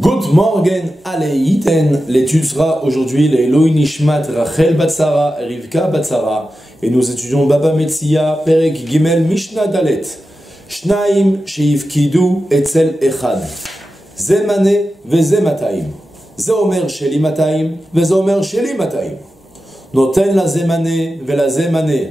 Good morning, Aleiten. L'étude sera aujourd'hui les Nishmat Rachel Batsara, Rivka Batsara. Et nous étudions Baba Metsia, Perek Gimel Mishnah Dalet. Shnaim Sheivkidu Etzel Echad. Zemane Vezemataim. זה אומר שלי 200 וזה אומר שלי 200. נותן לזה מנה ולזה מנה,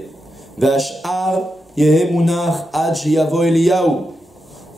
והשאר.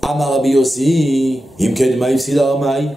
אמר רבי יוסי, אם כן מה הפסיד הרמאי?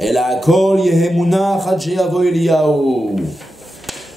אלא הכל יהא מונח עד שיבוא אליהו.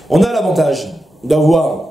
On a l'avantage d'avoir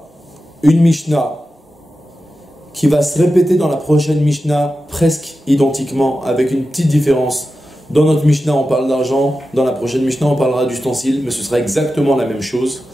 une Mishnah qui va se répéter dans la prochaine Mishnah presque identiquement, avec une petite différence. Dans notre Mishnah, on parle d'argent, dans la prochaine Mishnah, on parlera d'ustensiles, mais ce sera exactement la même chose.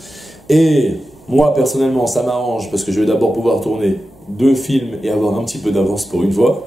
Et moi, personnellement, ça m'arrange parce que je vais d'abord pouvoir tourner deux films et avoir un petit peu d'avance pour une fois,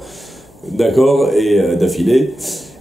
d'accord, et euh, d'affilée.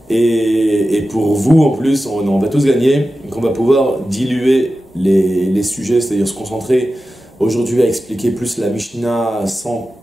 Et, pour vous, en plus, on, va tous gagner, qu'on va pouvoir diluer les, les sujets, c'est-à-dire se concentrer aujourd'hui à expliquer plus la Mishnah sans,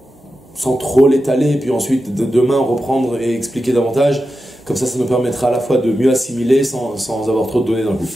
sans trop l'étaler, puis ensuite demain reprendre et expliquer davantage. Comme ça, ça nous permettra à la fois de mieux assimiler sans, sans avoir trop de données d'un coup.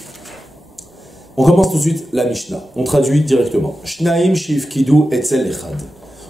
On commence tout de suite la Mishnah. On traduit directement. Shnaim Kidu Etzel Echad.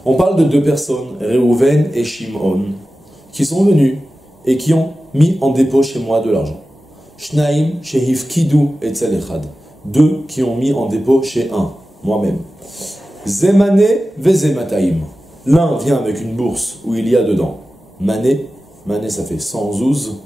On parle de deux personnes, Reuven et Shimon, qui sont venus et qui ont mis en dépôt chez moi de l'argent. Shnaim Kidu Etzel Echad. Deux qui ont mis en dépôt chez un, moi-même. Zemane Vezemataim. L'un vient avec une bourse où il y a dedans mané, mané ça fait 100 zouz,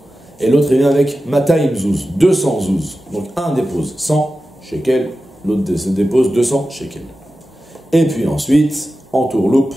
et l'autre vient avec mataim zouz, 200 zouz. Donc un dépose 100 shekels, l'autre se dépose 200 shekels. Et puis ensuite, en tourloupe,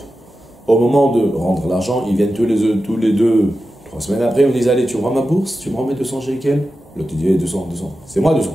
au moment de rendre l'argent, ils viennent tous les, deux, trois semaines après, on dit Allez, tu rends ma bourse, tu me rends mes 200 shekels L'autre dit 200, 200, c'est moi 200.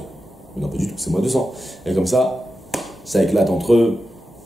Non, pas du tout, c'est moi 200. Et comme ça, ça éclate entre eux.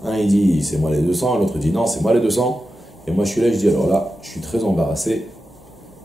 Un il dit c'est moi les 200, l'autre dit non, c'est moi les 200. Et moi je suis là, je dis alors là, je suis très embarrassé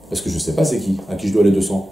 parce que je ne sais pas c'est qui, à qui je dois les 200.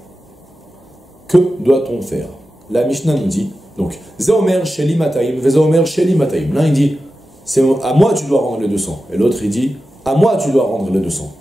Que doit-on faire? La Mishnah nous dit donc, Zeomer Sheli Mataim, Vezomer Sheli Mataim. L'un il dit, c'est à moi tu dois rendre les 200. Et l'autre il dit, à moi tu dois rendre les 200.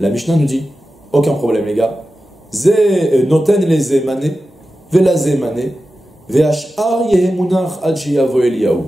La Mishnah nous dit, aucun problème les gars. Euh, noten les yehemunach ad eliyahu.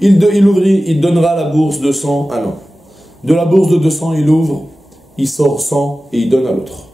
Il, il, ouvrit, il donnera la bourse de 100 à l'un. De la bourse de 200, il ouvre, il sort 100 et il donne à l'autre.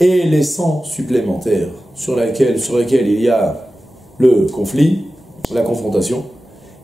Et les 100 supplémentaires sur lesquels, sur il y a le conflit, la confrontation,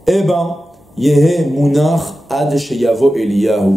eh ben, Ad Eliyahu.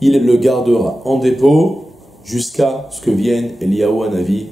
Il le gardera en dépôt jusqu'à ce que vienne Eliyahu Anavi,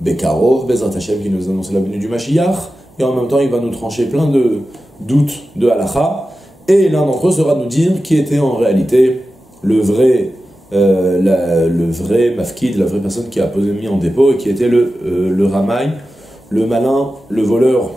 Bekarov, Bezrat Hashem, qui nous annonce la venue du Mashiach, et en même temps, il va nous trancher plein de doutes de halacha, et l'un d'entre eux sera nous dire qui était en réalité le vrai, euh, le vrai mafkid, la vraie personne qui a posé mis en dépôt, et qui était le, euh, le le malin, le voleur.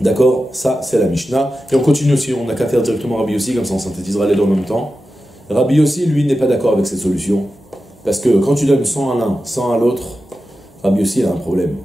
D'accord? Ça, c'est la Mishnah. Et on continue aussi, on n'a qu'à faire directement Rabbi aussi, comme ça on synthétisera les deux en même temps. Rabbi aussi, lui, n'est pas d'accord avec cette solution. Parce que quand tu donnes 100 à l'un, 100 à l'autre, Rabbi aussi a un problème.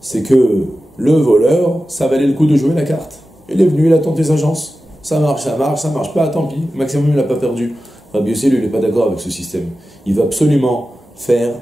C'est que le voleur, ça valait le coup de jouer la carte. Il est venu, il a tenté sa chance. Ça marche, ça marche, ça marche pas, tant pis. Maximum, il n'a pas perdu. Rabbi aussi, lui, n'est pas d'accord avec ce système. Il va absolument faire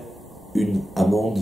une amende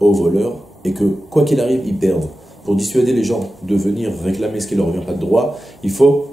au voleur et que, quoi qu'il arrive, ils perdent. Pour dissuader les gens de venir réclamer ce qui ne leur revient pas de droit, il faut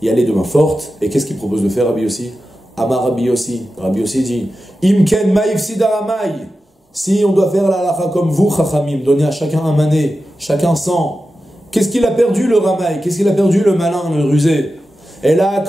y aller de main forte. Et qu'est-ce qu'il propose de faire, Rabbi Yossi? Amar Rabbi Yossi. Rabbi Yossi dit Imken maïf sidaramai. Si on doit faire la lacha comme vous, Chachamim, donner à chacun un mané, chacun 100, qu'est-ce qu'il a perdu le ramaï Qu'est-ce qu'il a perdu le malin, le rusé? Et là,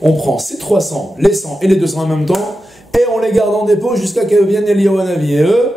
on prend ces 300, les 100 et les 200 en même temps, et on les garde en dépôt jusqu'à ce que vienne Eliyahu Navi. Et eux,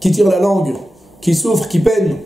qui tirent la langue, qui souffrent, qui peinent.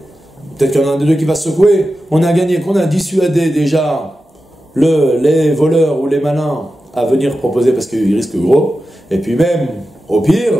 Peut-être qu'il y en a un des deux qui va secouer. On a gagné, qu'on a dissuadé déjà le, les voleurs ou les malins à venir proposer parce qu'ils risquent gros. Et puis même, au pire,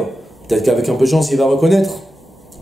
peut-être qu'avec un peu de chance, il va reconnaître.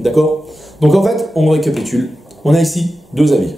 D'accord? Donc en fait, on récapitule. On a ici deux avis.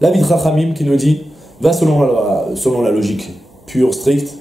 L'avis de Rachamim qui nous dit, va selon la, selon la logique pure, stricte,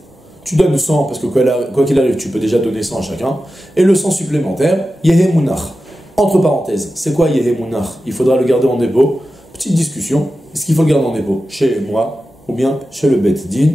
tu donnes 100 parce que quoi qu'il arrive, tu peux déjà donner 100 à chacun. Et le 100 supplémentaire, Yehemunach. Entre parenthèses, c'est quoi Yehemunach Il faudra le garder en dépôt. Petite discussion, est-ce qu'il faut le garder en dépôt Chez moi ou bien chez le Bet Din?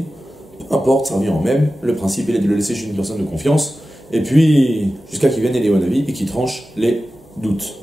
Peu importe, ça revient en même. Le principe, il est de le laisser chez une personne de confiance. et puis jusqu'à qu'il vienne Eliwanavi et qu'il tranche les doutes.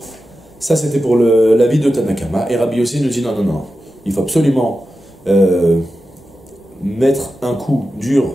Ça, c'était pour l'avis de Tanakama. Et Rabbi aussi nous dit non, non, non, il faut absolument euh, mettre un coup dur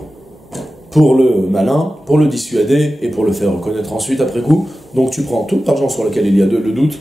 pour le malin, pour le dissuader et pour le faire reconnaître ensuite après coup. Donc tu prends tout l'argent sur lequel il y a le doute,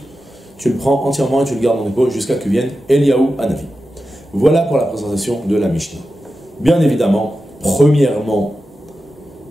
tu le prends entièrement et tu le gardes en dépôt jusqu'à que vienne Eliaou Anavi. Voilà pour la présentation de la Mishnah. Bien évidemment, premièrement,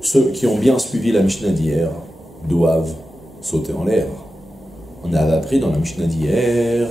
ceux qui ont bien suivi la Mishnah d'hier doivent sauter en l'air. On avait appris dans la Mishnah d'hier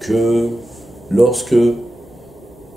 que lorsque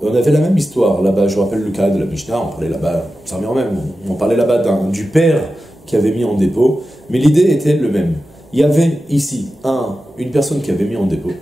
on avait la même histoire là-bas, je rappelle le cas de la Mishnah, on parlait là-bas, ça revient même, on parlait là-bas du père qui avait mis en dépôt, mais l'idée était le même. Il y avait ici un, une personne qui avait mis en dépôt,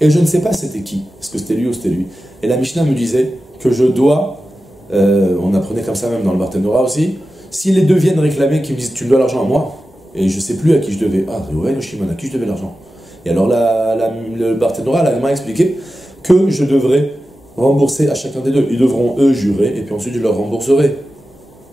et je ne sais pas c'était qui, est-ce que c'était lui ou c'était lui. Et la Mishnah me disait que je dois, euh, on apprenait comme ça même dans le Barthénora aussi, si les deux viennent réclamer, qui me disent tu dois l'argent à moi, et je ne sais plus à qui je devais, ah, Réouven ou Shimon, à qui je devais l'argent? Et alors la, la, le m'a expliqué que je devrais rembourser à chacun des deux. Ils devront eux jurer, et puis ensuite je leur rembourserai.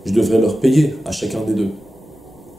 Je devrais leur payer à chacun des deux.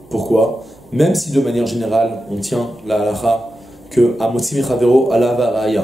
Pourquoi? Même si de manière générale, on tient la halakha que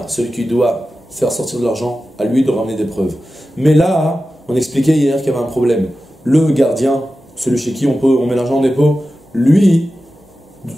celui qui doit faire sortir de l'argent, à lui de ramener des preuves. Mais là, on expliquait hier qu'il y avait un problème. Le gardien, celui chez qui on, peut, on met l'argent en dépôt, lui,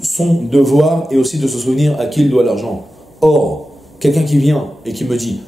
son devoir est aussi de se souvenir à qui il doit l'argent. Or, quelqu'un qui vient et qui me dit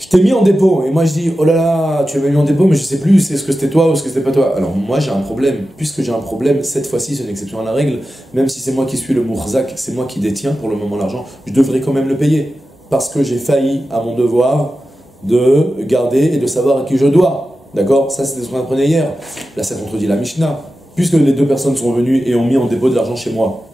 je t'ai mis en dépôt. Et moi, je dis, oh là là, tu m'as mis en dépôt, mais je sais plus, c'est ce que c'était toi ou ce que c'était pas toi. Alors, moi, j'ai un problème. Puisque j'ai un problème, cette fois-ci, c'est une exception à la règle. Même si c'est moi qui suis le mourzak, c'est moi qui détiens pour le moment l'argent, je devrais quand même le payer. Parce que j'ai failli à mon devoir de garder et de savoir à qui je dois. D'accord? Ça, c'était ce qu'on apprenait hier. Là, ça contredit la Mishnah. Puisque les deux personnes sont venues et ont mis en dépôt de l'argent chez moi,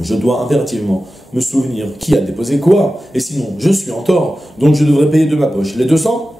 je dois impérativement me souvenir qui a déposé quoi. Et sinon, je suis en tort. Donc je devrais payer de ma poche les 200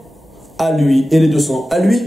à lui et les 200 à lui?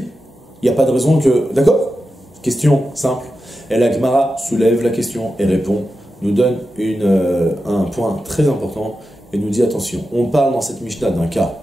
Il n'y a pas de raison que... D'accord? Question simple. Et la Gemara soulève la question et répond, nous donne euh, un point très important et nous dit attention, on parle dans cette Mishnah d'un cas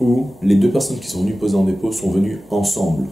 où les deux personnes qui sont venues poser en dépôt sont venues ensemble.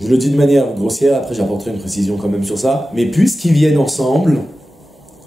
Je le dis de manière grossière, après j'apporterai une précision quand même sur ça, mais puisqu'ils viennent ensemble,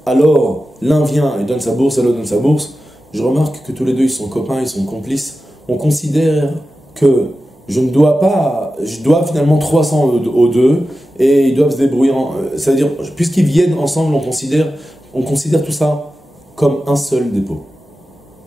alors l'un vient et donne sa bourse, l'autre donne sa bourse, je remarque que tous les deux ils sont copains, ils sont complices. On considère que je ne dois pas, je dois finalement 300 aux deux et ils doivent se débrouiller. C'est-à-dire, puisqu'ils viennent ensemble, on considère, on considère tout ça comme un seul dépôt.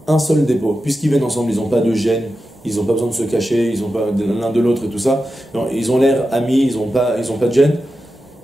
Un seul dépôt. Puisqu'ils viennent ensemble, ils n'ont pas de gêne, ils n'ont pas besoin de se cacher, ils n'ont pas l'un de l'autre et tout ça. ils ont l'air amis, ils n'ont pas, pas de gêne.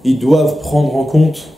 Ils doivent prendre en compte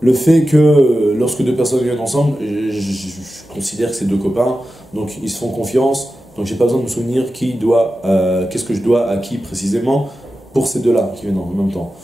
le fait que lorsque deux personnes viennent ensemble, je, considère que c'est deux copains, donc ils se font confiance, donc j'ai pas besoin de me souvenir qui doit, euh, qu'est-ce que je dois à qui précisément pour ces deux-là qui viennent en même temps.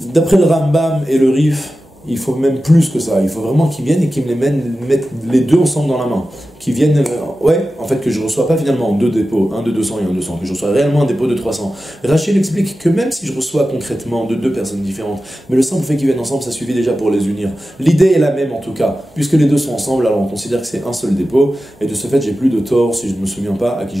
D'après le Rambam et le Rif, il faut même plus que ça. Il faut vraiment qu'ils viennent et qu'ils me les mettent les deux ensemble dans la main. Qu'ils viennent, euh, ouais, en fait, que je ne reçois pas finalement deux dépôts, un de 200 et un de 200, que je reçois réellement un dépôt de 300. Rachel explique que même si je reçois concrètement de deux personnes différentes, mais le simple fait qu'ils viennent ensemble, ça suffit déjà pour les unir. L'idée est la même en tout cas. Puisque les deux sont ensemble, alors on considère que c'est un seul dépôt, et de ce fait, j'ai plus de tort si je ne me souviens pas à qui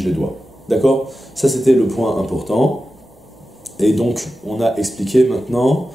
je les dois. D'accord? Ça, c'était le point important. Et donc, on a expliqué maintenant.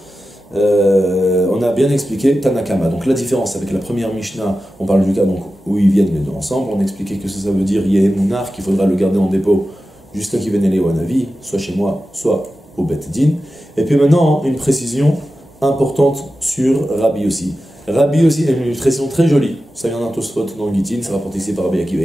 Euh, on a bien expliqué Tanakama. Donc la différence avec la première Mishnah, on parle du cas donc, où ils viennent les deux ensemble, on a expliqué que ça, veut dire Yehemunar, qu'il faudra le garder en dépôt jusqu'à qu'il vienne aller au Hanavi, soit chez moi, soit au Bet Din. Et puis maintenant, une précision importante sur Rabbi aussi. Rabbi aussi a une illustration très jolie. Ça vient d'un Tosfot dans Gitin, c'est rapporté ici par Rabbi Akiva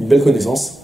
Une belle connaissance.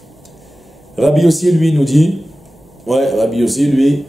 Rabbi aussi, lui, nous dit, ouais, Rabbi aussi, lui,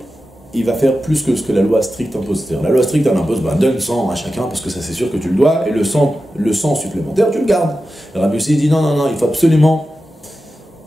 il va faire plus que ce que la loi stricte impose. La loi stricte, impose, bah, donne 100 à chacun, parce que ça c'est sûr que tu le dois, et le sang, le sang supplémentaire, tu le gardes. Rabbi dit, non, non, non, il faut absolument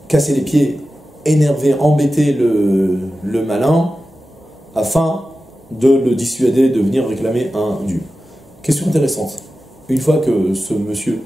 casser les pieds, énerver, embêter le, malin, afin de le dissuader de venir réclamer un dû. Question intéressante. Une fois que ce monsieur,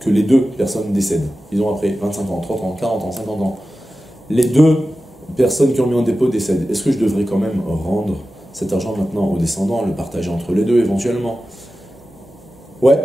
que les deux personnes décèdent, ils ont après 25 ans, 30 ans, 40 ans, 50 ans, les deux personnes qui ont mis en dépôt décèdent, est-ce que je devrais quand même rendre cet argent maintenant aux descendants, le partager entre les deux éventuellement? Ouais,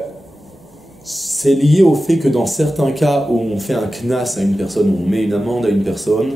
c'est lié au fait que dans certains cas où on fait un knas à une personne, où on met une amende à une personne,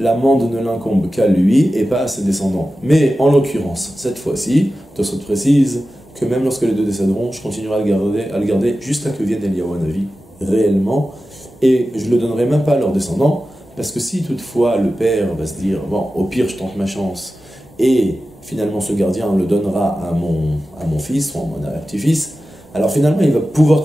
l'amende ne l'incombe qu'à lui et pas à ses descendants. Mais en l'occurrence, cette fois-ci, Tosot précise que même lorsque les deux décéderont, je continuerai à le garder, à le garder jusqu'à que vienne Eliyahu Navi réellement, et je le donnerai même pas à leurs descendants, parce que si toutefois le père va se dire, bon, au pire je tente ma chance, et finalement ce gardien le donnera à mon, fils ou à mon petit-fils, alors finalement il va pouvoir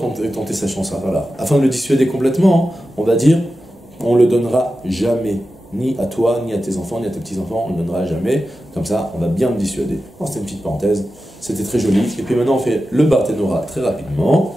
tenter, sa chance. Voilà. Afin de le dissuader complètement, on va dire, on le donnera jamais ni à toi, ni à tes enfants, ni à tes petits-enfants, on ne le donnera jamais. Comme ça, on va bien le dissuader. C'était une petite parenthèse, c'était très joli. Et puis maintenant, on fait le Barthénora très rapidement.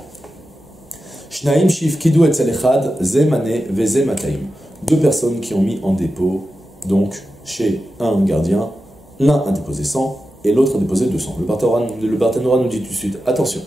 Shnaim et Zemane Deux personnes qui ont mis en dépôt, donc chez un gardien, l'un a déposé 100 et l'autre a déposé 200. Le Barthénora nous dit tout de suite attention.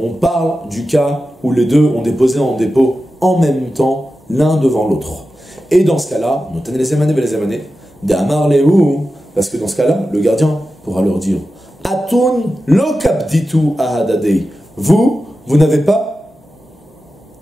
On parle du cas où les deux ont déposé en dépôt en même temps, l'un devant l'autre. Et dans ce cas-là, parce que dans ce cas-là, le gardien pourra leur dire Atun lo Vous, vous n'avez pas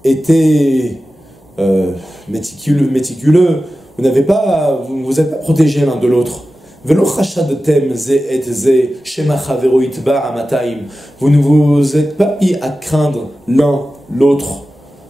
été euh, méticuleux, méticuleux, vous n'avez pas, vous vous êtes pas protégé l'un de l'autre. Vous ne vous êtes pas mis à craindre l'un l'autre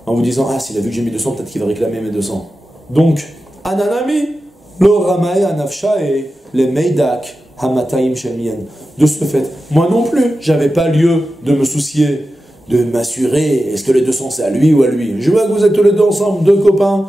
en vous disant Ah, s'il a vu que j'ai mis 200, peut-être qu'il va réclamer mes 200. Donc, Ananami, le Ramae Anafsha et les Meidak Hamataim Shemien. De ce fait, moi non plus, j'avais pas lieu de me soucier, de m'assurer est-ce que les 200 c'est à lui ou à lui? Je vois que vous êtes tous les deux ensemble, deux copains.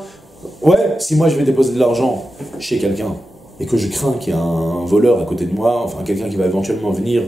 Ouais, si moi je vais déposer de l'argent chez quelqu'un, et que je crains qu'il y ait un voleur à côté de moi, enfin quelqu'un qui va éventuellement venir,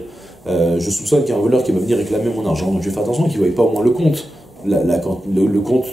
euh, je soupçonne qu'il y a un voleur qui va venir réclamer mon argent, donc je vais faire attention qu'il ne voie pas au moins le compte. La, le, compte,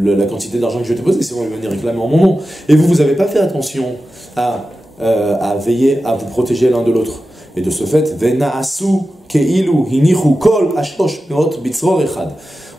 la quantité d'argent que je vais te poser, c'est il va venir réclamer en mon nom. Et vous, vous n'avez pas fait attention à, euh, à veiller à vous protéger l'un de l'autre? Et de ce fait,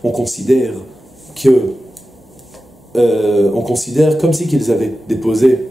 on considère que euh, on considère comme si qu'ils avaient déposé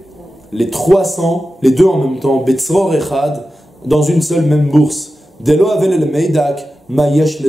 les 300, les deux en même temps, Betzror Echad, dans une seule même bourse. Delo Avel el Meidak, Mayesh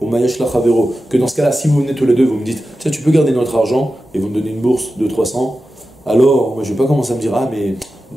ou Mayesh lachavero. Que dans ce cas-là, si vous venez tous les deux, vous me dites, tiens, tu peux garder notre argent et vous me donnez une bourse de 300, alors je ne vais pas commencer à me dire, ah, mais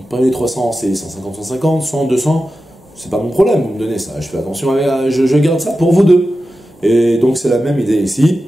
prenez les 300, c'est 150, 150, 100, 200, c'est pas mon problème, vous me donnez ça. Je fais attention, je, garde ça pour vous deux. Et donc, c'est la même idée ici.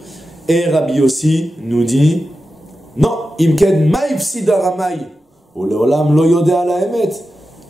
Et Rabbi aussi nous dit, non, imken maïf sidaramai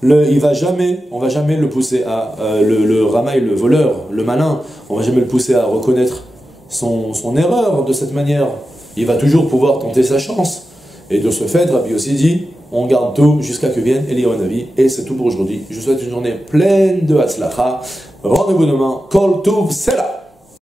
le, il va jamais, on va jamais le pousser à euh, le, le ramaï, le voleur, le malin, on va jamais le pousser à reconnaître son, erreur de cette manière. Il va toujours pouvoir tenter sa chance. Et de ce fait, Rabbi aussi dit, on garde tout jusqu'à que vienne Navi. Et c'est tout pour aujourd'hui. Je vous souhaite une journée pleine de Hatzlacha. Rendez-vous demain. Kol Tuv Sela.